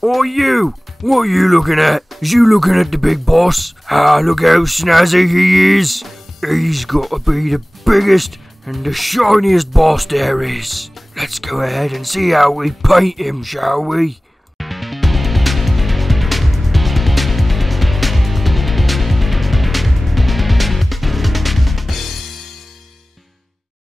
Or you? What are you looking at? Is you looking at the big boss? Ah, look how snazzy he is. He's got to be the biggest and the shiniest boss there is. Let's go ahead and see how we paint him, shall we?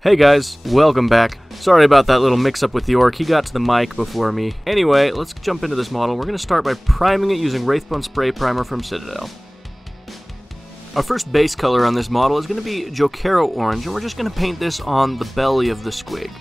Hey guys, welcome back. Sorry about that little mix-up with the orc, he got to the mic before me. Anyway, let's jump into this model. We're going to start by priming it using Wraithbone Spray Primer from Citadel. Our first base color on this model is going to be Jokaero Orange, and we're just going to paint this on the belly of the squig.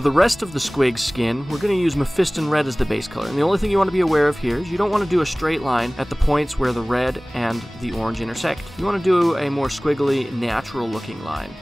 For the rest of the squig's skin, we're going to use Mephiston Red as the base color. And the only thing you want to be aware of here is you don't want to do a straight line at the points where the red and the orange intersect. You want to do a more squiggly, natural looking line.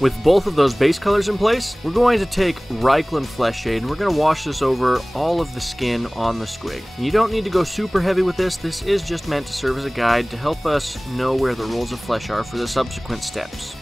With both of those base colors in place, we're going to take Reikland Flesh Shade and we're going to wash this over all of the skin on the squig. You don't need to go super heavy with this, this is just meant to serve as a guide to help us know where the rolls of flesh are for the subsequent steps.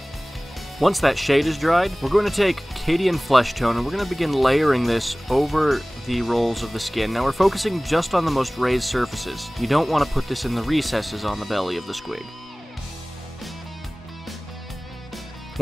Once that shade is dried, we're going to take Cadian Flesh Tone and we're going to begin layering this over the rolls of the skin. Now we're focusing just on the most raised surfaces. You don't want to put this in the recesses on the belly of the squig.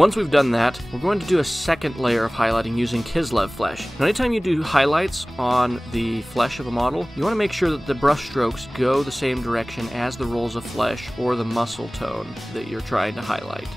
Once we've done that, we're going to do a second layer of highlighting using Kislev flesh. Now, anytime you do highlights on the flesh of a model, you want to make sure that the brush strokes go the same direction as the rolls of flesh or the muscle tone that you're trying to highlight.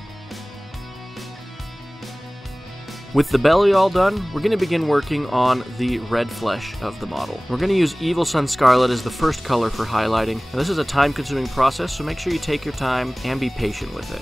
With the belly all done, we're going to begin working on the red flesh of the model. We're going to use Evil Sunz Scarlet as the first color for highlighting. Now, this is a time-consuming process, so make sure you take your time and be patient with it.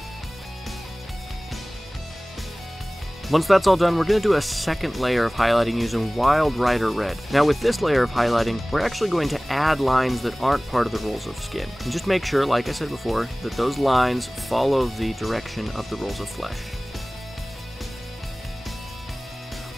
Once that's all done, we're going to do a second layer of highlighting using Wild Rider Red. Now with this layer of highlighting, we're actually going to add lines that aren't part of the rolls of skin. And just make sure, like I said before, that those lines follow the direction of the rolls of flesh.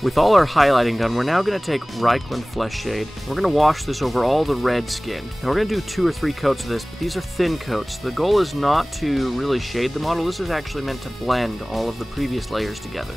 With all our highlighting done, we're now going to take Reikland Flesh Shade. We're going to wash this over all the red skin. And we're going to do two or three coats of this, but these are thin coats. The goal is not to really shade the model, this is actually meant to blend all of the previous layers together.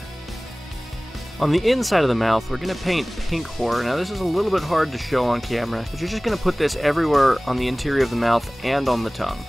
On the inside of the mouth, we're going to paint Pink Horror. Now this is a little bit hard to show on camera, but you're just going to put this everywhere on the interior of the mouth and on the tongue.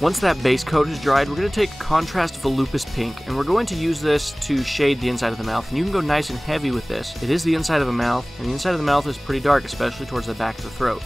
Once that base coat is dried, we're going to take Contrast Volupus Pink, and we're going to use this to shade the inside of the mouth. And you can go nice and heavy with this. It is the inside of a mouth, and the inside of the mouth is pretty dark, especially towards the back of the throat.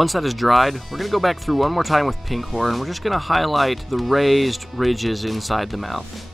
Once that is dried, we're going to go back through one more time with Pink Horror. we're just going to highlight the raised ridges inside the mouth.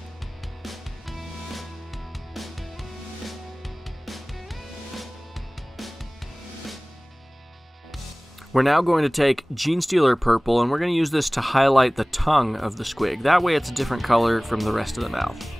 We're now going to take Genestealer Purple and we're going to use this to highlight the tongue of the squig. That way it's a different color from the rest of the mouth.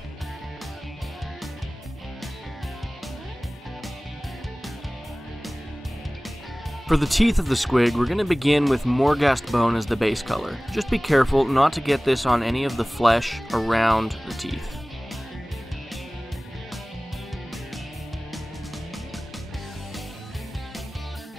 For the teeth of the squig, we're going to begin with Morghast Bone as the base color. Just be careful not to get this on any of the flesh around the teeth.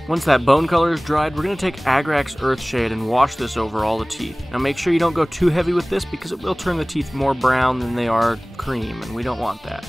Once that bone color is dried, we're going to take Agrax Earthshade and wash this over all the teeth. Now make sure you don't go too heavy with this because it will turn the teeth more brown than they are cream, and we don't want that.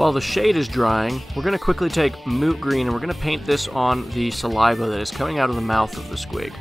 While the shade is drying, we're going to quickly take Moot Green and we're going to paint this on the saliva that is coming out of the mouth of the squig.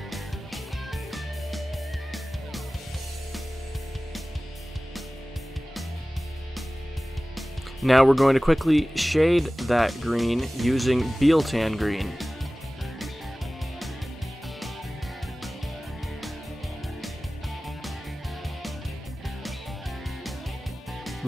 Now we're going to quickly shade that green using Biel-Tan Green.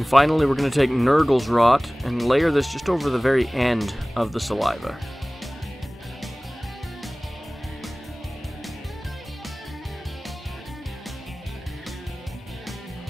And finally, we're going to take Nurgle's Rot and layer this just over the very end of the saliva.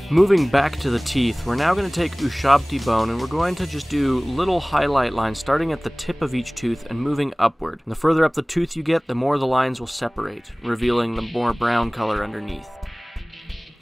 Moving back to the teeth, we're now going to take Ushabti bone and we're going to just do little highlight lines starting at the tip of each tooth and moving upward. And the further up the tooth you get, the more the lines will separate, revealing the more brown color underneath.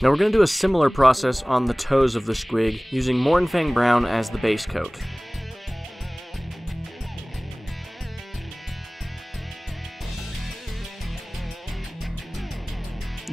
Now we're going to do a similar process on the toes of the squig, using Mournfang Brown as the base coat.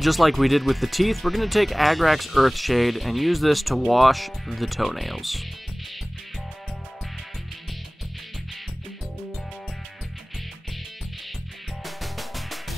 Just like we did with the teeth, we're going to take Agrax Earthshade and use this to wash the toenails.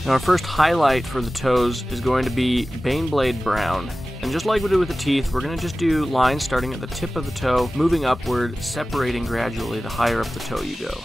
Now our first highlight for the toes is going to be Baneblade Brown. And just like we did with the teeth, we're going to just do lines starting at the tip of the toe, moving upward, separating gradually the higher up the toe you go.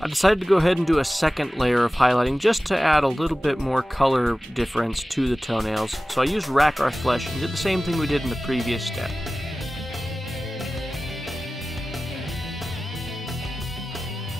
I decided to go ahead and do a second layer of highlighting just to add a little bit more color difference to the toenails. So I used Rack Rakarth Flesh and did the same thing we did in the previous step.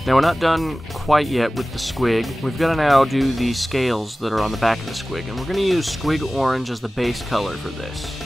Now we're not done quite yet with the squig. We've got to now do the scales that are on the back of the squig, and we're going to use squig orange as the base color for this.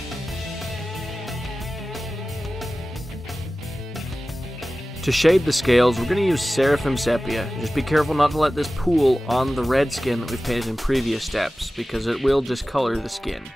To shade the scales, we're going to use Seraphim Sepia. Just be careful not to let this pool on the red skin that we've painted in previous steps, because it will discolor the skin.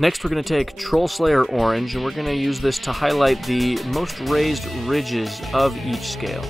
Next we're going to take Troll Slayer Orange and we're going to use this to highlight the most raised ridges of each scale.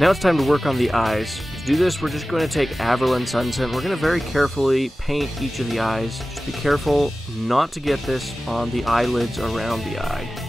Now it's time to work on the eyes. To do this, we're just going to take Averland Sunset. We're going to very carefully paint each of the eyes. Just be careful not to get this on the eyelids around the eye.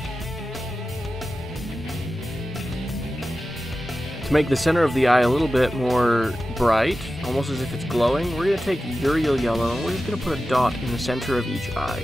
Make the center of the eye a little bit more bright, almost as if it's glowing, we're going to take Yriel Yellow and we're just going to put a dot in the center of each eye.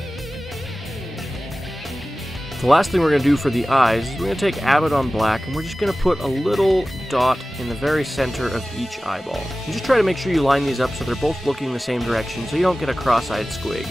The last thing we're going to do for the eyes is we're going to take Abaddon Black and we're just going to put a little dot in the very center of each eyeball. You just try to make sure you line these up so they're both looking the same direction so you don't get a cross-eyed squig.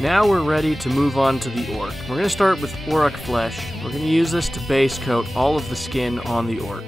Now we're ready to move on to the orc. We're going to start with Orruk Flesh. We're going to use this to base coat all of the skin on the orc.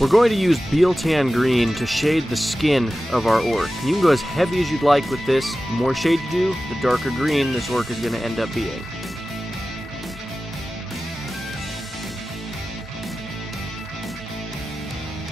We're going to use Biel-Tan Green to shade the skin of our orc. You can go as heavy as you'd like with this. The more shade you do, the darker green this orc is going to end up being.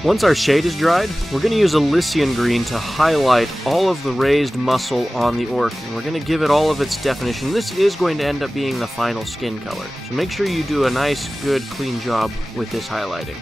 Once our shade is dried, we're going to use Elysian Green to highlight all of the raised muscle on the orc, and we're going to give it all of its definition. This is going to end up being the final skin color, so make sure you do a nice, good, clean job with this highlighting.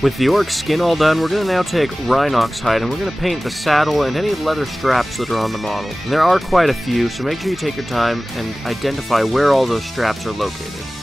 With the orc's skin all done, we're going to now take Rhinox hide and we're going to paint the saddle and any leather straps that are on the model. And there are quite a few, so make sure you take your time and identify where all those straps are located.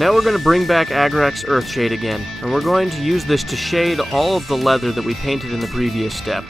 Now we're going to bring back Agrax Earthshade again, and we're going to use this to shade all of the leather that we painted in the previous step.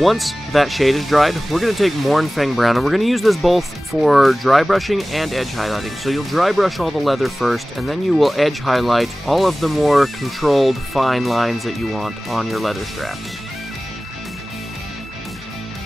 Once that shade is dried, we're going to take Mournfang Brown, and we're going to use this both for dry brushing and edge highlighting. So you'll dry brush all the leather first, and then you will edge highlight all of the more controlled, fine lines that you want on your leather straps.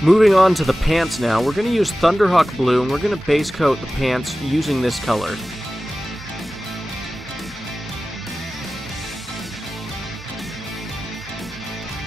Moving on to the pants now, we're going to use Thunderhawk Blue and we're going to base coat the pants using this color.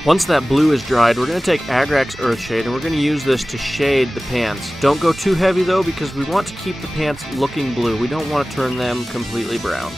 Once that blue is dried, we're going to take Agrax Earthshade and we're going to use this to shade the pants. Don't go too heavy though because we want to keep the pants looking blue. We don't want to turn them completely brown.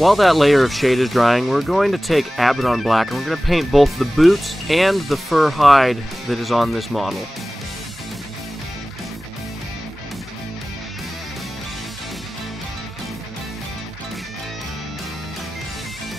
While that layer of shade is drying, we're going to take Abaddon Black and we're going to paint both the boots and the fur hide that is on this model.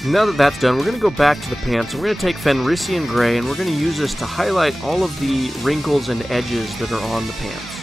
Now that that's done, we're going to go back to the pants and we're going to take Fenrisian Grey and we're going to use this to highlight all of the wrinkles and edges that are on the pants.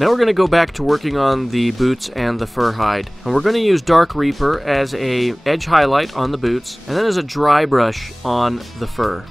Now we're going to go back to working on the boots and the fur hide. And we're going to use Dark Reaper as a edge highlight on the boots, and then as a dry brush on the fur.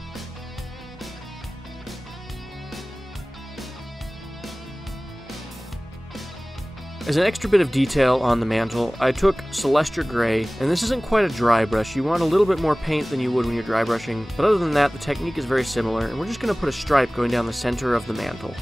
As an extra bit of detail on the mantle, I took Celestra Grey, and this isn't quite a dry brush. You want a little bit more paint than you would when you're dry brushing, but other than that, the technique is very similar, and we're just going to put a stripe going down the center of the mantle.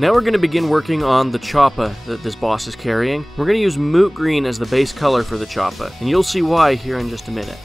Now we're going to begin working on the choppa that this boss is carrying. We're going to use Moot Green as the base color for the choppa, and you'll see why here in just a minute.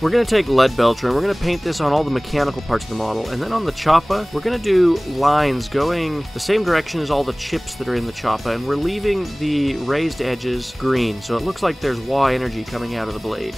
We're going to take Leadbelcher and we're going to paint this on all the mechanical parts of the model. And then on the Choppa, we're going to do lines going the same direction as all the chips that are in the Choppa. And we're leaving the raised edges green, so it looks like there's Y energy coming out of the blade.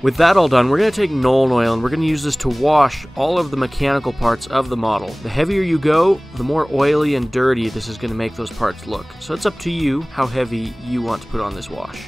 With that all done, we're going to take Nuln Oil and we're going to use this to wash all of the mechanical parts of the model. The heavier you go, the more oily and dirty this is going to make those parts look. So it's up to you how heavy you want to put on this wash.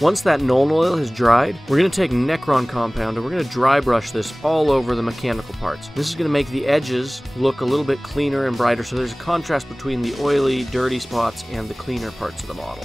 Once that Nuln oil has dried, we're going to take Necron compound and we're going to dry brush this all over the mechanical parts. This is going to make the edges look a little bit cleaner and brighter so there's a contrast between the oily, dirty spots and the cleaner parts of the model.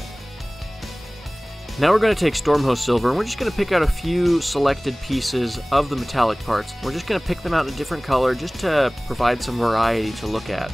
Now we're going to take Stormhost Silver and we're just going to pick out a few selected pieces of the metallic parts. We're just going to pick them out in a different color just to provide some variety to look at.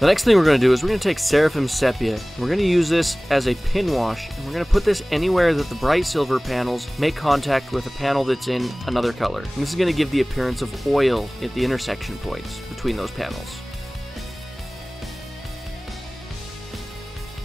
The next thing we're going to do is we're going to take Seraphim Sepia. We're going to use this as a pin wash, and we're going to put this anywhere that the bright silver panels make contact with a panel that's in another color. And this is going to give the appearance of oil at the intersection points between those panels.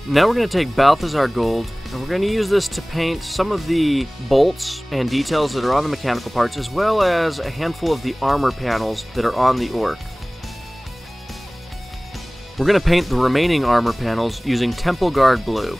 Now we're going to take Balthasar Gold, and we're going to use this to paint some of the bolts and details that are on the mechanical parts, as well as a handful of the armor panels that are on the Orc. We're going to paint the remaining armor panels using Temple Guard Blue.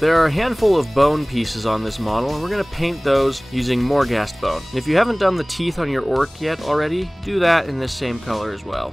There are a handful of bone pieces on this model, and we're going to paint those using Morghast bone. If you haven't done the teeth on your orc yet already, do that in this same color as well.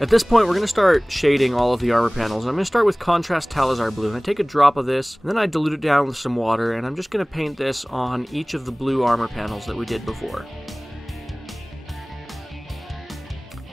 At this point, we're going to start shading all of the armor panels. I'm going to start with Contrast Talassar Blue, and I take a drop of this, and then I dilute it down with some water, and I'm just going to paint this on each of the blue armor panels that we did before.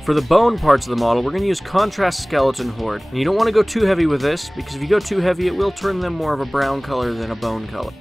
For the bone parts of the model, we're going to use Contrast Skeleton Horde. And you don't want to go too heavy with this, because if you go too heavy, it will turn them more of a brown color than a bone color.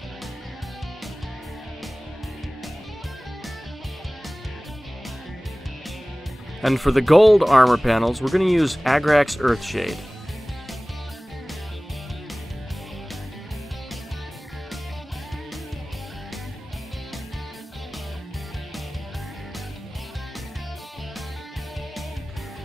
And for the gold armor panels, we're going to use Agrax Earthshade.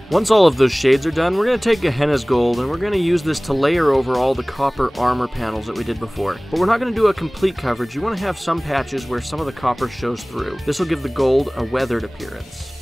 Once all of those shades are done, we're going to take Gehenna's Gold and we're going to use this to layer over all the copper armor panels that we did before. But we're not going to do a complete coverage, you want to have some patches where some of the copper shows through. This will give the gold a weathered appearance.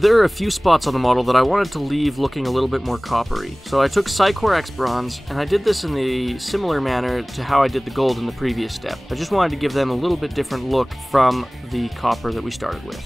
There are a few spots on the model that I wanted to leave looking a little bit more coppery. So I took Sycorax Bronze, and I did this in the similar manner to how I did the gold in the previous step. I just wanted to give them a little bit different look from the copper that we started with.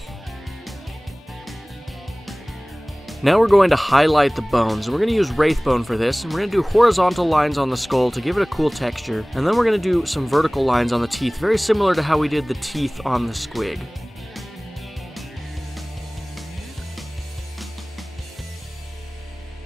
Now we're going to highlight the bones, and we're going to use Wraithbone for this, and we're going to do horizontal lines on the skull to give it a cool texture, and then we're going to do some vertical lines on the teeth, very similar to how we did the teeth on the squig.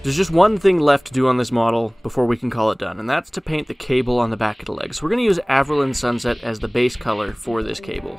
There's just one thing left to do on this model before we can call it done, and that's to paint the cable on the back of the leg. So we're going to use Averland Sunset as the base color for this cable.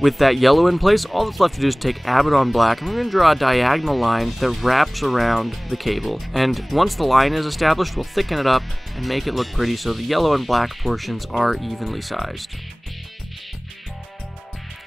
With that yellow in place, all that's left to do is take Abaddon Black, and we're going to draw a diagonal line that wraps around the cable. And once the line is established, we'll thicken it up and make it look pretty so the yellow and black portions are evenly sized.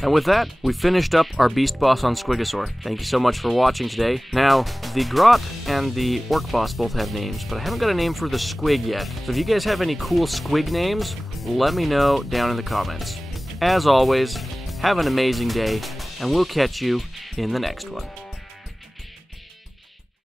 And with that, we finished up our Beast Boss on Squigosaur. Thank you so much for watching today. Now, the Grot and the Orc Boss both have names, but I haven't got a name for the Squig yet. So if you guys have any cool Squig names, let me know down in the comments. As always, have an amazing day, and we'll catch you in the next one.